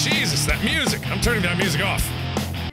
Jesus, that music. I'm turning that music off.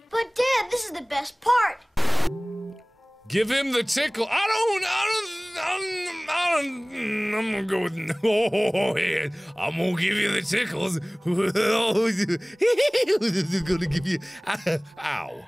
But Dad, this is the best part. Give him the tickle. I don't, I don't, I don't, I don't mm, I'm gonna go with, oh, yeah. I'm gonna give you the tickles. gonna give you, ow.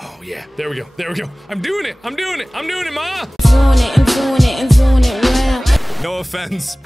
Oh yeah, there we go, there we go. I'm doing it, I'm doing it, I'm doing it, Ma!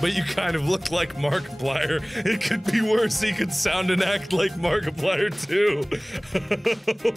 But you kind of look like Markiplier. It could be worse. He could sound and act like Markiplier too.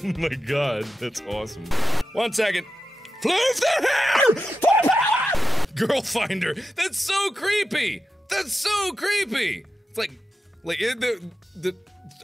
oh my god, that's awesome. One second. Floof the hair! Girl finder. That's so creepy. That's so creepy. It's like, like it, the the.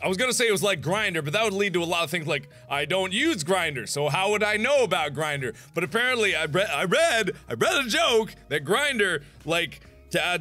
I was gonna say it was like Grindr, but that would lead to a lot of things like I don't use Grindr, so how would I know about Grindr? But apparently, I read, I read, I read a joke that Grindr, like, uh,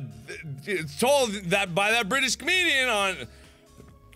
it's told that by that British comedian on.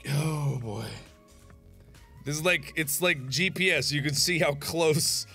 Oh boy, this is like it's like GPS. You can see how close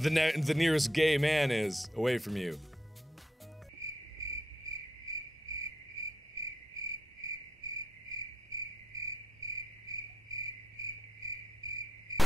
the ne the nearest gay man is away from you.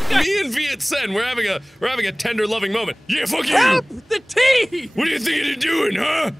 Me and Viet Sen, we're having a we're having a tender, loving moment. Yeah, fuck you. Help! The tea! What do you think you're doing, huh?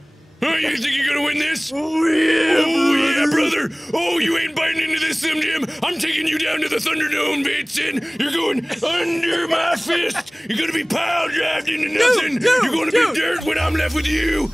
Huh? You think you're gonna win this? Oh yeah, oh yeah, brother. Oh, you ain't biting into this, Slim Jim. I'm taking you down to the Thunderdome, Vietson. You're going under my fist. You're gonna be pile drived into nothing. dude, you're gonna dude. be dirt when I'm left with you.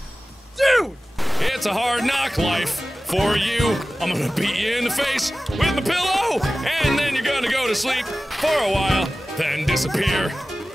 Dude! It's a hard knock life for you. I'm gonna beat you in the face with the pillow, and then you're gonna go to sleep for a while, then disappear.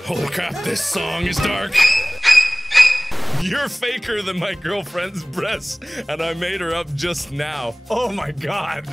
Holy crap, this song is dark. You're faker than my girlfriend's breasts, and I made her up just now. Oh my god.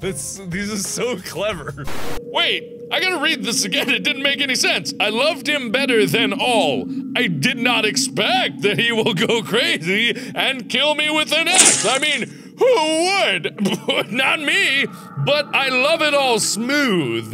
This, these are so clever. Wait, I gotta read this again. It didn't make any sense. I loved him better than all. I did not expect that he will go crazy and kill me with an axe. I mean, who would? not me, but I love it all smooth.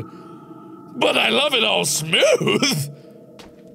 But I love it all smooth?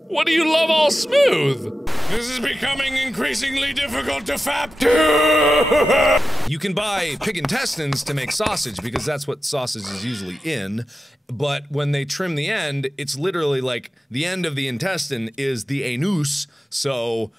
What do you love all smooth? This is becoming increasingly difficult to fap to! You can buy pig intestines to make sausage because that's what sausage is usually in. But when they trim the end, it's literally like the end of the intestine is the anus. So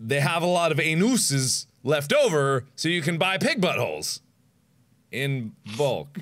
they have a lot of anuses left over, so you can buy pig buttholes in bulk.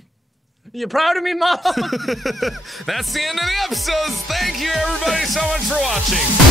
You proud of me, Mom? That's the end of the episodes. Thank you, everybody, so much for watching.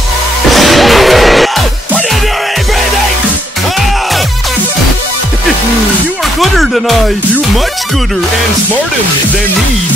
Gooder than I. You much gooder and smarter than me,